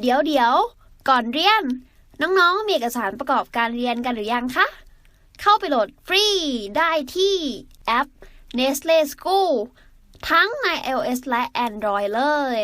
เดี๋ยวเดี๋ยว ก่อนเรียน น้องๆ มีเอกสารประกอบการเรียนกันหรือยังคะ เข้าไปโหลดฟรีได้ที่แอป Nestle School ทั้งใน iOS และ Android เลย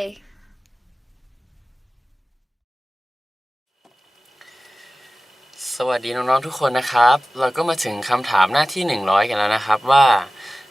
สวัสดีน้องๆทุกคนนะครับ เราก็มาถึงคำถามหน้าที่ 100 กันแล้วนะครับว่า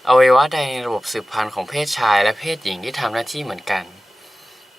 อวัยวะใดในระบบสืบพันธุ์ของเพศชายและเพศหญิงที่ทำหน้าที่เหมือนกัน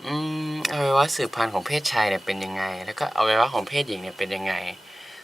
อืมอวัยวะสืบพันธุ์ของเพศชายเนี่ยเป็นยังไง แล้วก็อวัยวะของเพศหญิงเนี่ยเป็นยังไง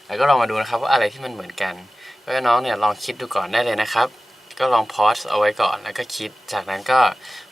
แล้วก็ลองมาดูนะครับว่าอะไรที่มันเหมือนกันก็น้องเนี่ยลองคิดดูก่อนได้เลยนะครับ ก็ลองพอสเอาไว้ก่อน แล้วก็คิด จากนั้นก็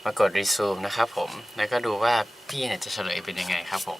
มากดรีซูมนะครับผม แล้วก็ดูว่าพี่เนี่ยจะเฉลยเป็นยังไงครับผม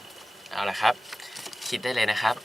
เอาละครับ คิดได้เลยนะครับ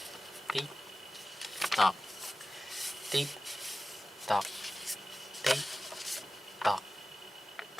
ติ๊กตอกติ๊กตอกติ๊กตอก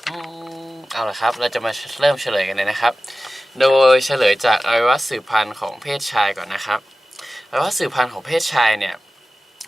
อืม เอาละครับ เราจะมาเริ่มเฉลยกันเลยนะครับ โดยเฉลยจากอวัยวะสืบพันธุ์ของเพศชายก่อนนะครับอวัยวะสืบพันธุ์ของเพศชายเนี่ย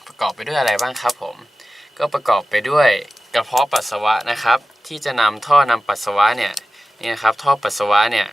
ประกอบไปด้วยอะไรบ้างครับผม ก็ประกอบไปด้วยกระเพาะปัสสาวะนะครับ ที่จะนำท่อนำปัสสาวะเนี่ยนี่นะครับท่อปัสสาวะเนี่ย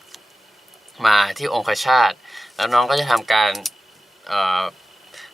มาที่องคชาตแล้วน้องก็จะทำการ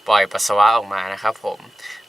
ปล่อยปัสสาวะออกมานะครับผม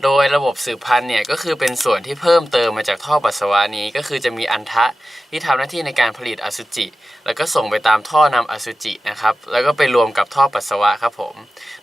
โดยระบบสืบพันธุ์เนี่ยก็คือเป็นส่วนที่เพิ่มเติมมาจากท่อปัสสาวะนี้ ก็คือจะมีอันทะที่ทำหน้าที่ในการผลิตอสุจิ แล้วก็ส่งไปตามท่อนำอสุจินะครับ แล้วก็ไปรวมกับท่อปัสสาวะครับผม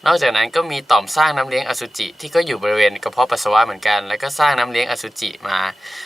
นอกจากนั้นก็มีต่อมสร้างน้ำเลี้ยงอสุจิ ที่ก็อยู่บริเวณกระเพาะปัสสาวะเหมือนกัน แล้วก็สร้างน้ำเลี้ยงอสุจิมา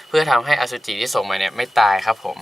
เพื่อทำให้อสุจิที่ส่งมาเนี่ยไม่ตายครับผม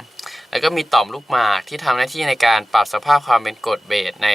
แล้วก็มีต่อมลูกหมากที่ทำหน้าที่ในการปรับสภาพความเป็นกรดเบสใน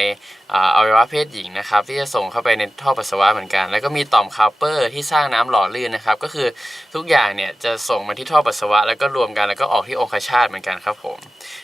อวัยวะเพศหญิงนะครับ ที่จะส่งเข้าไปในท่อปัสสาวะเหมือนกัน แล้วก็มีต่อมคาร์เปอร์ที่สร้างน้ำหล่อลื่นนะครับ ก็คือทุกอย่างเนี่ยจะส่งมาที่ท่อปัสสาวะ แล้วก็รวมกันแล้วก็ออกที่องคชาตเหมือนกันครับผม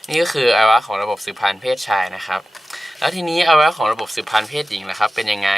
นี่ก็คืออวัยวะของระบบสืบพันธุ์เพศชายนะครับ แล้วทีนี้อวัยวะของระบบสืบพันธุ์เพศหญิงนะครับ เป็นยังไง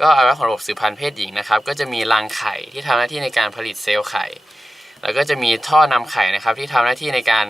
ก็อวัยวะของระบบสืบพันธุ์เพศหญิงนะครับ ก็จะมีรังไข่ที่ทำหน้าที่ในการผลิตเซลล์ไข่ แล้วก็จะมีท่อนำไข่นะครับที่ทำหน้าที่ในการ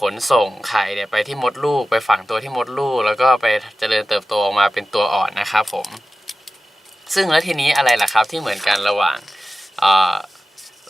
ขนส่งไข่เนี่ยไปที่มดลูก ไปฝังตัวที่มดลูก แล้วก็ไปเจริญเติบโตออกมาเป็นตัวอ่อนนะครับผม ซึ่งแล้วทีนี้อะไรล่ะครับที่เหมือนกันระหว่าง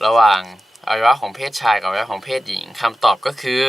ระหว่างอวัยวะของเพศชายกับอวัยวะของเพศหญิงคำตอบก็คือ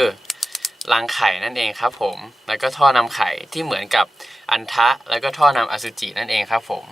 รังไข่นั่นเองครับผม แล้วก็ท่อนำไข่ที่เหมือนกับอันทะ แล้วก็ท่อนำอสุจินั่นเองครับผม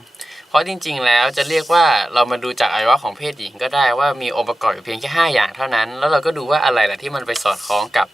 ราะจริง ๆ แล้วจะเรียกว่าเรามาดูจากอวัยวะของเพศหญิงก็ได้ว่ามีองค์ประกอบอยู่เพียงแค่ 5 อย่างเท่านั้น แล้วเราก็ดูว่าอะไรล่ะที่มันไปสอดคล้องกับ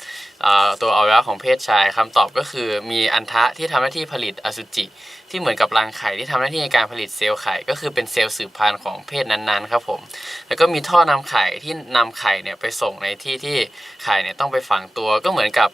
ตัวอวัยวะของเพศชายคำตอบก็คือมีอันทะที่ทำหน้าที่ผลิตอสุจิ ที่เหมือนกับรังไข่ที่ทำหน้าที่ในการผลิตเซลล์ไข่ก็คือเป็นเซลล์สืบพันธุ์ของเพศนั้นๆครับผมแล้วก็มีท่อนำไข่ที่นำไข่เนี่ยไปส่งในที่ที่ไข่เนี่ยต้องไปฝังตัวก็เหมือนกับ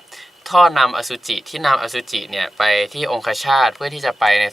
ท่อนำอสุจิที่นำอสุจิเนี่ยไปที่องคชาตเพื่อที่จะไปใน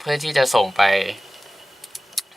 เพื่อที่จะส่งไป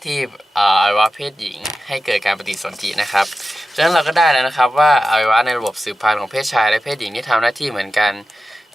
ที่อวัยวะเพศหญิง ให้เกิดการปฏิสนธินะครับฉะนั้นเราก็ได้แล้วนะครับว่าอวัยวะในระบบสืบพันธุ์ของเพศชายและเพศหญิงที่ทำหน้าที่เหมือนกัน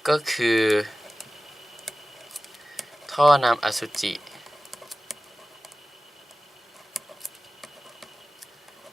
ก็คือ ท่อนำอสุจิ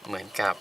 เหมือนกับ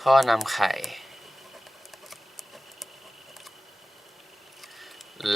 ท่อนำไข่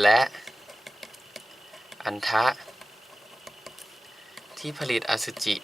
และอันทะ ที่ผลิตอสุจิ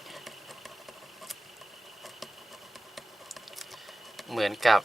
เหมือนกับ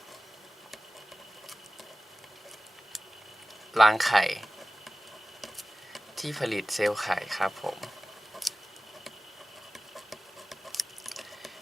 รังไข่ ที่ผลิตเซลล์ไข่ครับผม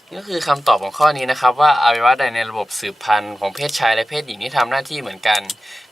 นี่ก็คือคำตอบของข้อนี้นะครับว่าอวัยวะใดในระบบสืบพันธุ์ของเพศชายและเพศหญิงที่ทำหน้าที่เหมือนกัน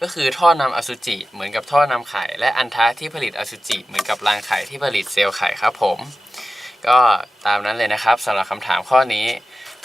ก็คือท่อนำอสุจิเหมือนกับท่อนำไข่และอันทะที่ผลิตอสุจิเหมือนกับรังไข่ที่ผลิตเซลล์ไข่ครับผม ก็ตามนั้นเลยนะครับสำหรับคำถามข้อนี้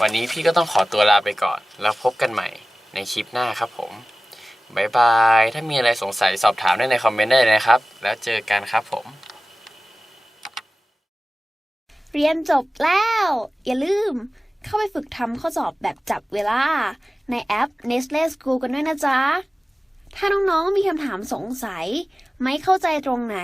วันนี้พี่ก็ต้องขอตัวลาไปก่อน แล้วพบกันใหม่ในคลิปหน้าครับผมบายบาย ถ้ามีอะไรสงสัยสอบถามได้ในคอมเมนต์ได้เลยนะครับ แล้วเจอกันครับผม เรียนจบแล้ว อย่าลืม เข้าไปฝึกทำข้อสอบแบบจับเวลา ในแอป Nestle School กันด้วยนะจ๊ะ ถ้าน้องๆมีคำถามสงสัย ไม่เข้าใจตรงไหน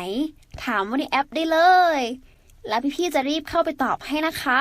ถามว่าในแอปได้เลย แล้วพี่ๆจะรีบเข้าไปตอบให้นะคะ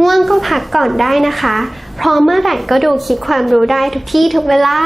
ง่วงก็พักก่อนได้นะคะเพราะเมื่อไหร่ก็ดูคลิปความรู้ได้ทุกที่ทุกเวลา